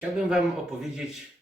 Chciałbym Wam opowiedzieć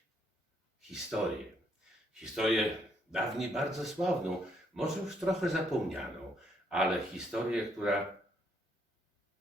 historię. Historię dawniej bardzo sławną, może już trochę zapomnianą, ale historię, która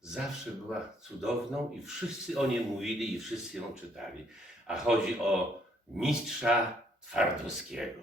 zawsze była cudowną i wszyscy o niej mówili i wszyscy ją czytali. A chodzi o mistrza Twardowskiego,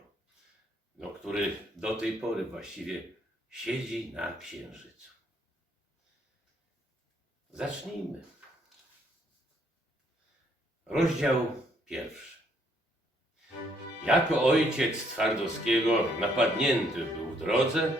no, który do tej pory właściwie siedzi na księżycu. Zacznijmy. Rozdział pierwszy. Jako ojciec Twardowskiego napadnięty był w drodze,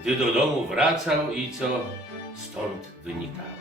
gdy do domu wracał i co stąd wynikało.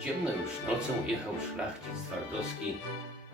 Ciemno już nocą jechał szlachcic Twardowski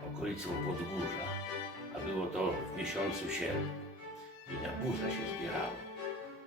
okolicą Podgórza, a było to w miesiącu sierpnia i na burzę się zbierało.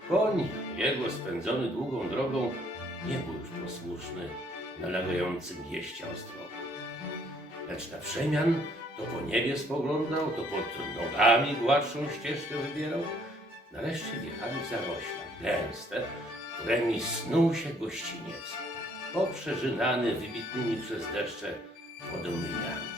Koń jego spędzony długą drogą nie był już posłuszny nalegającym jeźdźcia ostro lecz na przemian to po niebie spoglądał, to pod nogami gładszą ścieżkę wybierał. Nareszcie wjechali w zarośla, gęste, którymi snuł się gościniec, poprzeżynany wybitnymi przez deszcze wodomyniami.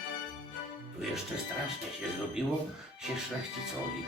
Tu jeszcze strasznie się zrobiło się szlachcicowi.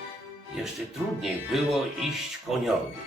Jeszcze trudniej było iść koniowi.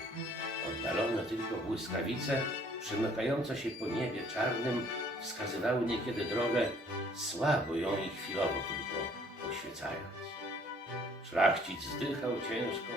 Oddalone tylko błyskawice, przemykające się po niebie czarnym, wskazywały niekiedy drogę, słabo ją i chwilowo tylko oświecając. Szlachcic zdychał ciężko,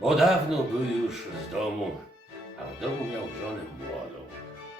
bo dawno był już z domu, a w domu miał żonę młodą,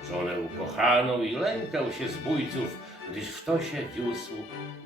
żonę ukochaną i lękał się zbójców, gdyż w tosie wiózł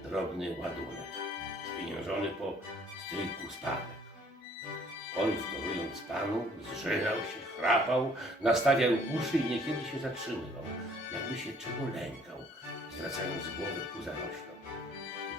drobny ładunek, spieniężony po stryjku spadek. On wtorując panu, zżynał się, chrapał, nastawiał uszy i niekiedy się zatrzymywał, jakby się czego lękał, zwracając głowę ku zaroślom.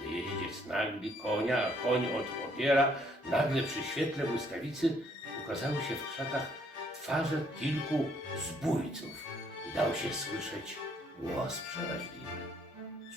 Gdy jeździec nagli konia, a koń od opiera, nagle przy świetle błyskawicy ukazały się w krzakach twarze kilku zbójców i dał się słyszeć głos przeraźliwy.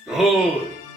Stój!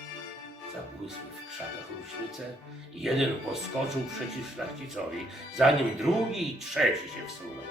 Zabłysły w krzakach rusznice i jeden poskoczył przeciw szlachcicowi, zanim drugi i trzeci się wsunął.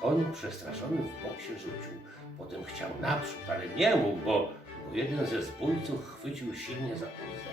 Koń przestraszony w bok się rzucił, potem chciał naprzód, ale nie mógł, bo, bo jeden ze zbójców chwycił silnie za uzdę.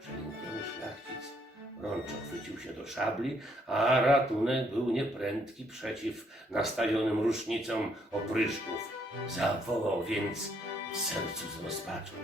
Przelękniony szlachcic rączo chwycił się do szabli, a ratunek był nieprędki przeciw nastawionym rusznicom opryszków. Zawołał więc w sercu z rozpaczą.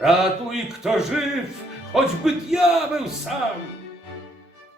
Ratuj kto żyw, choćby diabeł sam!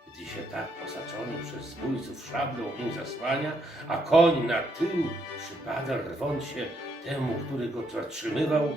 Gdy się tak osaczony przez zbójców szablą im zasłania, a koń na tył przypada rwąc się temu, który go zatrzymywał,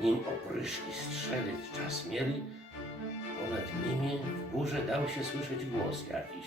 nim opryszki strzelić czas mieli, ponad nimi w górze dał się słyszeć głos jakiś,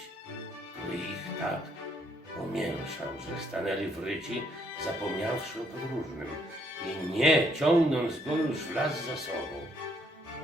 który ich tak pomięszał, że stanęli w ryci, zapomniawszy o podróżnym i nie ciągnąc go już w las za sobą.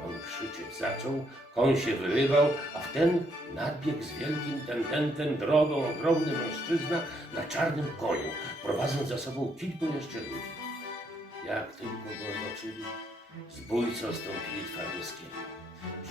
On krzyczeć zaczął, koń się wyrywał, a wtem nadbiegł z wielkim tententem drogą ogromny mężczyzna na czarnym koniu, prowadząc za sobą kilku jeszcze ludzi. Jak tylko go zobaczyli, zbójcy ostąpili Twardowskiego.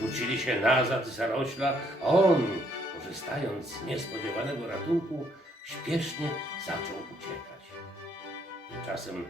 Rzucili się nazad z zarośla, a on, korzystając z niespodziewanego ratunku, śpiesznie zaczął uciekać. Tymczasem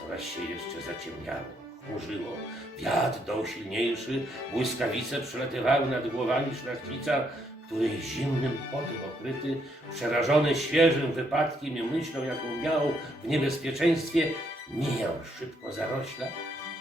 coraz się jeszcze zaciemniało, chmurzyło, wiatr dał silniejszy, błyskawice przelatywały nad głowami szlachcica, który zimnym potem okryty, przerażony świeżym wypadkiem i myślą, jaką miał w niebezpieczeństwie, mijał szybko zarośla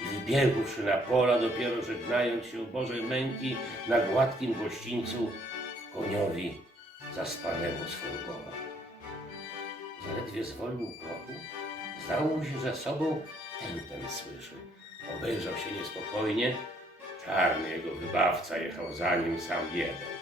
i wybiegłszy na pola, dopiero żegnając się Bożej męki na gładkim gościńcu, koniowi zaspanemu swojego. Zaledwie zwolnił kroku, się, że sobą ten ten słyszy. Obejrzał się niespokojnie. Czarny jego wybawca jechał za nim sam jeden.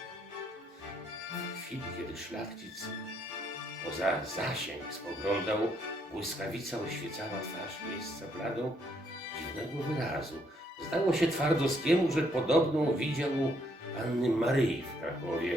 W chwili, kiedy szlachcic poza zasięg spoglądał, błyskawica oświecała twarz miejsca bladą dziwnego wyrazu. Zdało się Twardowskiemu, że podobną widział u Panny Maryi w Krakowie,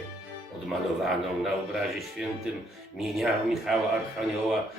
odmalowaną na obrazie świętym Minia Michała Archanioła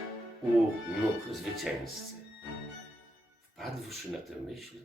u nóg zwycięzcy. Wpadłszy na tę myśl,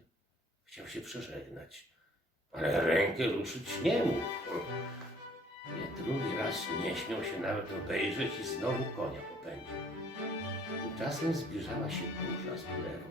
chciał się przeżegnać, ale rękę ruszyć nie mógł. Nie drugi raz nie śmiał się nawet obejrzeć i znowu konia popędził. Tymczasem zbliżała się burza z ulewą.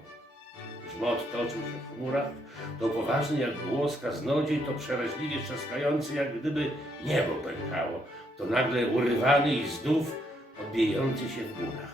grzmot toczył się w chmurach, to poważny jak głos kaznodziej, to przeraźliwie trzaskający, jak gdyby niebo pękało, to nagle urywany i znów odbijający się w górach,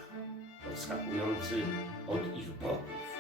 odskakujący od ich boków,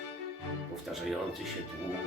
powtarzający się długo,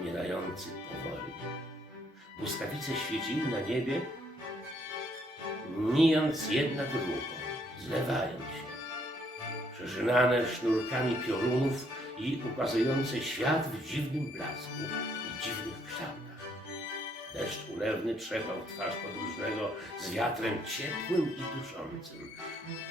umierający powoli. Błyskawice świeciły na niebie, mijąc jedna drugą, zlewając się, przeżynane sznurkami piorunów i ukazujące świat w dziwnym blasku i dziwnych kształtach. Deszcz ulewny trzepał twarz podróżnego z wiatrem ciepłym i duszącym.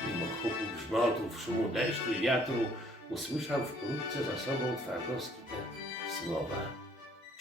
Mimo huku grzmotów, szumu deszczu i wiatru usłyszał wkrótce za sobą twardowski te słowa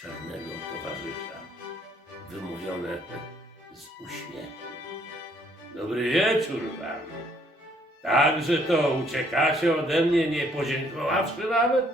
czarnego towarzysza, wymówione z uśmiechem. Dobry wieczór wam. Także to uciekacie ode mnie, nie podziękowawszy nawet?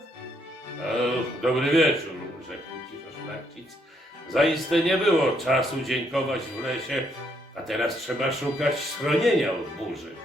Dobry wieczór, rzekł cicho szlachcic. Zaiste nie było czasu dziękować w lesie, a teraz trzeba szukać schronienia od burzy.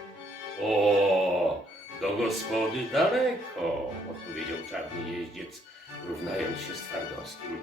O, do gospody daleko, odpowiedział czarny jeździec, równając się z Twardowskim.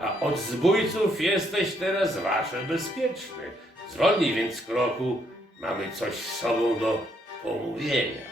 A od zbójców jesteś teraz wasze bezpieczny. Zwolnij więc kroku, mamy coś z sobą do pomówienia.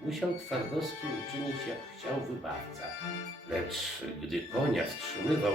Musiał Twardowski uczynić jak chciał wybawca, lecz gdy konia wstrzymywał,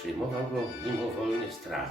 przyjmował go mimowolnie strach.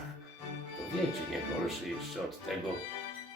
To wie, czy nie gorszy jeszcze od tego,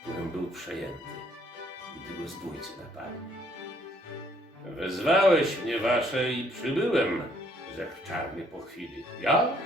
którym był przejęty, gdy go zbójcy napadli. Wezwałeś mnie wasze i przybyłem, rzekł czarny po chwili. Ja?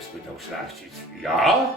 spytał szlachcic. Ja?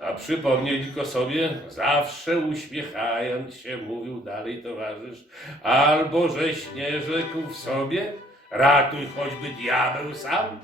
A przypomnieli go sobie, zawsze uśmiechając się, mówił dalej towarzysz, albo żeś nie rzekł w sobie, ratuj choćby diabeł sam.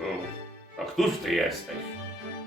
No, a któż ty jesteś?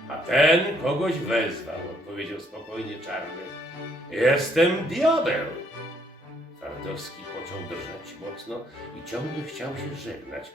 A ten kogoś wezwał, odpowiedział spokojnie czarny. Jestem diabeł. Twardowski począł drżeć mocno i ciągle chciał się żegnać,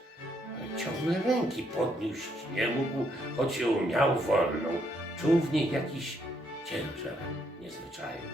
ale ciągle ręki podnieść nie mógł, choć ją miał wolną. Czuł w niej jakiś ciężar niezwyczajny.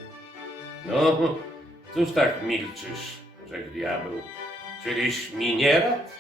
No, cóż tak milczysz, rzekł diabeł. Czyliś mi nie rad?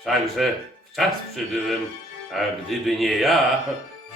Wszakże w czas przybyłem, a gdyby nie ja,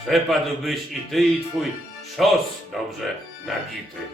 przepadłbyś i ty i twój szos dobrze nabity.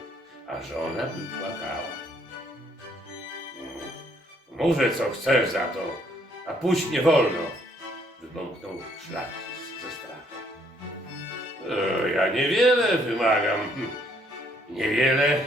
A żona by płakała. Mówże co chcesz za to, a pójść nie wolno, wybąknął szlachcic ze strachu. E, ja niewiele wymagam, niewiele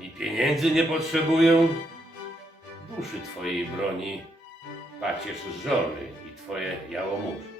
i pieniędzy nie potrzebuję. Duszy twojej broni pacierz żony i twoje jałmużny.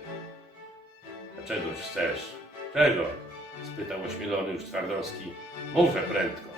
A czegoś chcesz? Czego? spytał ośmielony już Twardowski. Mówże prędko.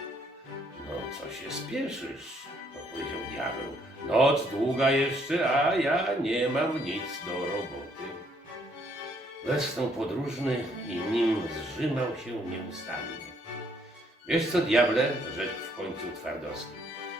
No, co się spieszysz? odpowiedział diabeł. Noc długa jeszcze, a ja nie mam nic do roboty. Westchnął podróżny i nim zrzymał się nieustannie. Wiesz co, diable, rzekł w końcu Twardowski.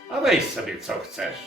A weź sobie co chcesz,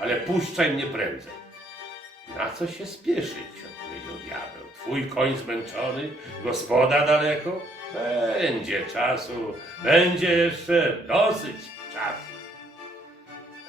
ale puszczaj mnie prędzej. Na co się spieszyć, odpowiedział diabeł. Twój koń zmęczony, gospoda daleko? Będzie czasu, będzie jeszcze dosyć czasu.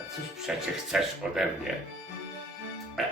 A cóż przecie chcesz ode mnie? E,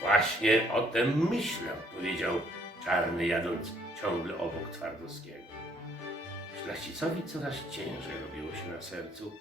Właśnie o tym myślę, powiedział czarny, jadąc ciągle obok Twardowskiego. Szlachcicowi coraz ciężej robiło się na sercu,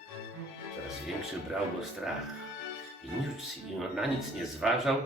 coraz większy brał go strach i nic, na nic nie zważał,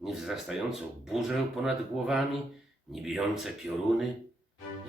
nie wzrastającą burzę ponad głowami, nie bijące pioruny,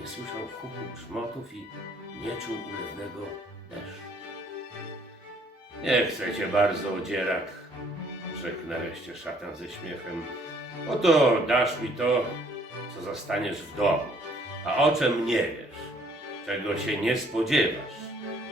nie słyszał huku grzmotów i nie czuł ulewnego deszczu. Nie chcę cię bardzo, odzierak, rzekł nareszcie szatan ze śmiechem. Oto dasz mi to, co zostaniesz w domu, a o czym nie wiesz, czego się nie spodziewasz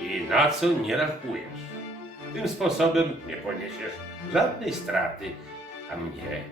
i na co nie rachujesz. Tym sposobem nie poniesiesz żadnej straty, a mnie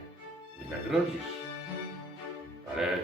wynagrodzisz. Ale...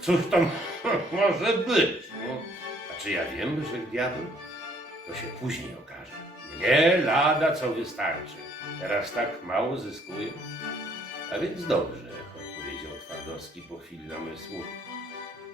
Cóż tam może być? No, a czy ja wiem, że diabeł? To się później okaże. Mnie lada co wystarczy. Teraz tak mało zyskuję. A więc dobrze, odpowiedział Twardowski po chwili namysłu.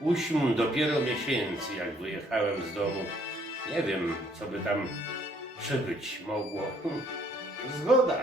Uśm dopiero miesięcy, jak wyjechałem z domu. Nie wiem, co by tam przybyć mogło. Hm, Zgoda.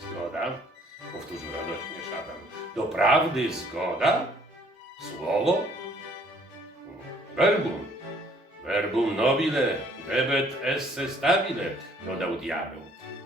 Zgoda, powtórzył radośnie szatan. Doprawdy zgoda? Słowo? Verbum. Verbum nobile, debet esse stabile, dodał diabeł.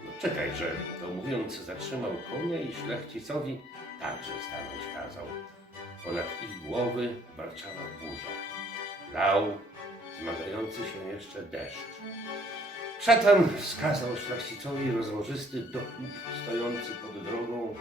No czekajże, to mówiąc zatrzymał konia i szlachcicowi także stanąć kazał. Ponad ich głowy barczała burza. Lał zmagający się jeszcze deszcz. Szatan wskazał szlachcicowi rozłożysty dokup stojący pod drogą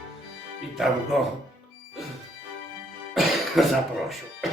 i tam go zaprosił.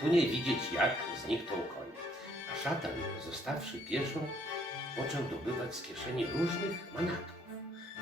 Tu nie widzieć jak zniknął koń, a szatan, zostawszy pieszo, począł dobywać z kieszeni różnych manatków.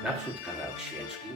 Naprzód kawałek świeczki,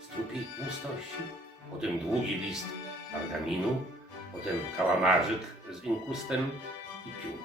strupiej tłustości, potem długi list pergaminu, potem kałamarzyk z inkustem i piór.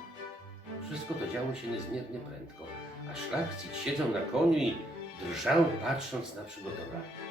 Wszystko to działo się niezmiernie prędko, a szlachcic siedział na koniu i drżał patrząc na przygotowania.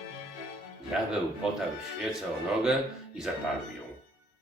Diabeł potarł świecę o nogę i zapalił ją.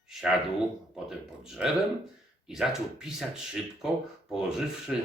Siadł potem pod drzewem i zaczął pisać szybko, położywszy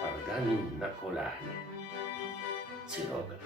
pergamin na kolanie. Cyrograf.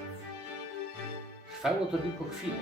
Trwało to tylko chwilę.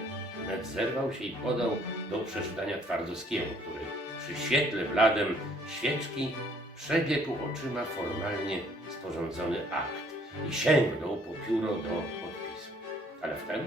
Wnet zerwał się i podał do przeczytania Twardowskiemu, który przy świetle bladem świeczki przebiegł oczyma formalnie sporządzony akt i sięgnął po pióro do podpisu. Ale wtem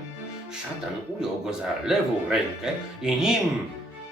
szatan ujął go za lewą rękę i nim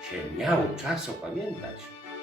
się miał czas opamiętać,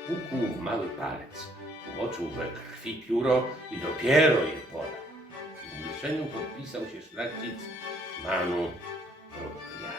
ukłuł w mały palec, umoczył we krwi pióro i dopiero je podał. W milczeniu podpisał się szlachcic Manu Propria.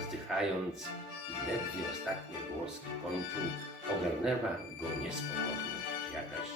Wzdychając i ledwie ostatnie głoski kończył, ogarnęła go niespokojność jakaś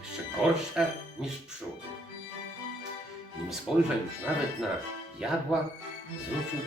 jeszcze gorsza niż przód. Nim spojrzał już nawet na diabła, zwrócił,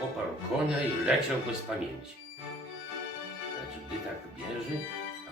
oparł konia i leciał bez pamięci. Lecz gdy tak bierze,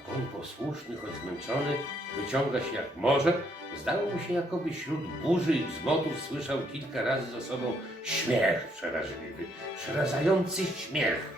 koń posłuszny, choć zmęczony, wyciąga się jak może, zdało mu się, jakoby wśród burzy i grzmotów słyszał kilka razy za sobą śmiech przeraźliwy, przerażający śmiech,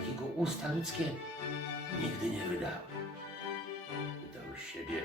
jakiego usta ludzkie nigdy nie wydały. Pytał siebie,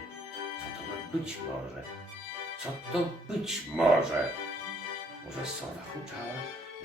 co to ma być może? Co to być może? Może sowa huczała?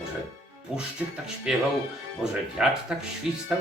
Może puszczyk tak śpiewał? Może wiatr tak świstał?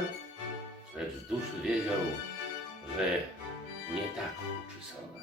Lecz w duszy wiedział, że nie tak huczy sowa.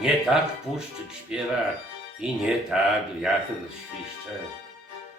Nie tak puszczyk śpiewa i nie tak wiatr świszcze.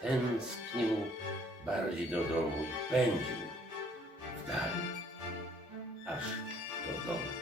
Tęsknił bardziej do domu i pędził w dal, aż do domu.